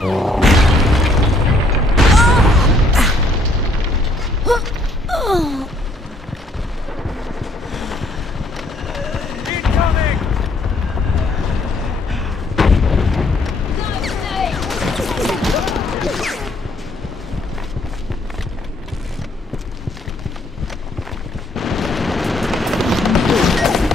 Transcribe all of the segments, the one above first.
Oh!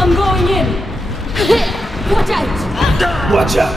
I'm going in. Watch out.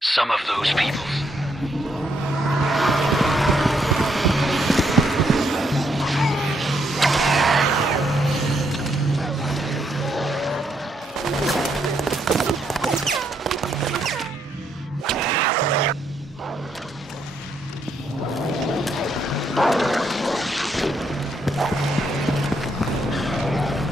Some of those people